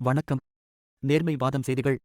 வணக்கம். நேர்மை வாதம் செய்திகள்.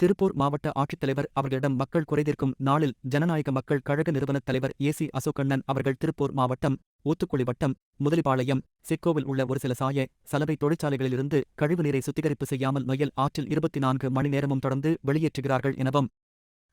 திருப்பூர் மாவட்ட ஆட்சித்தலைவர் அவர்களிடம் மக்கள் குறைதீர்க்கும் நாளில் ஜனநாயக மக்கள் கழக நிறுவனத் தலைவர் ஏசி அசோகண்ணன் அவர்கள் திருப்பூர் மாவட்டம் ஊத்துக்குளி வட்டம் முதலிபாளையம் சிக்கோவில் உள்ள ஒரு சில சாய சலவை தொழிற்சாலைகளிலிருந்து கழிவு நீரை சுத்திகரிப்பு செய்யாமல் நொயல் ஆற்றில் இருபத்தி நான்கு மணி நேரமும் தொடர்ந்து வெளியேற்றுகிறார்கள் எனவும்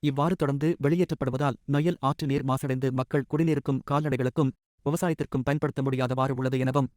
இவ்வாறு தொடர்ந்து வெளியேற்றப்படுவதால் நொயல் ஆற்று நீர் மாசடைந்து மக்கள் குடிநீருக்கும் கால்நடைகளுக்கும் விவசாயத்திற்கும் பயன்படுத்த முடியாதவாறு உள்ளது எனவும்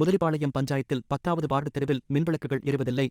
முதலிபாளையம் பஞ்சாயத்தில் பத்தாவது வார்டு தெருவில் மின்விளக்குகள் எரிவதில்லை.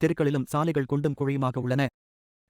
தெருக்களிலும் சாலைகள் குண்டும் குழியுமாக உள்ளன.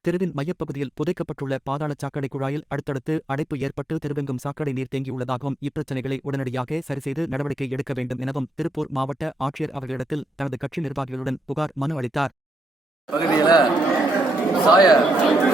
தெருவின் மையப்பகுதியில் புதைக்கப்பட்டுள்ள பாதாள சாக்கடை குழாயில் அடுத்தடுத்து அடைப்பு ஏற்பட்டு தெருவெங்கும் சாக்கடை நீர் தேங்கியுள்ளதாகவும் இப்பிரச்சினைகளை உடனடியாக சரிசெய்து நடவடிக்கை எடுக்க வேண்டும் எனவும் திருப்பூர் மாவட்ட ஆட்சியர் அவர்களிடத்தில் தனது கட்சி நிர்வாகிகளுடன் புகார் மனு அளித்தார். பகுதியில் சாய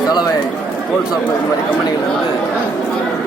சலவை கோல் இந்த மாதிரி கம்பெனிகள் வந்து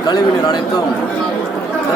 கழிவுநீர் அனைத்தும்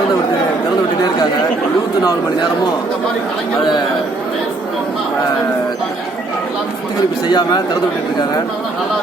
திறந்து விட்டு திறந்து விட்டுட்டே இருக்காங்க. இருபத்தி நாலு மணி நேரமும் அதை சுத்திகரிப்பு செய்யாமல் திறந்து விட்டுட்டு இருக்காங்க.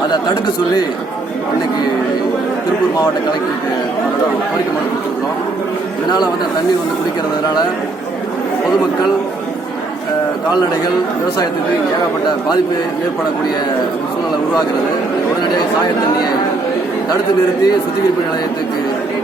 அதை தடுக்க சொல்லி இன்னைக்கு திருப்பூர் மாவட்ட கலெக்டருக்கு அவரிடம் கோரிக்கை மனு கொடுத்துருக்குறோம். இதனால் வந்து தண்ணி வந்து குடிக்கிறதுனால பொதுமக்கள் கால்நடைகள் விவசாயத்துக்கு ஏகப்பட்ட பாதிப்பு ஏற்படக்கூடிய சூழ்நிலை உருவாகிறது. உடனடியாக சாய தண்ணியை தடுத்து நிறுத்தி சுத்திகரிப்பு நிலையத்துக்கு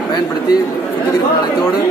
பயன்படுத்தி சுத்திகரிப்பு நிலையத்தோடு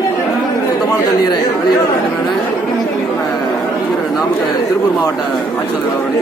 சுத்தமான தண்ணீரை வெளியிட வேண்டும் என நாமக்கல் திருப்பூர் மாவட்ட ஆட்சியாளர் அவர்களை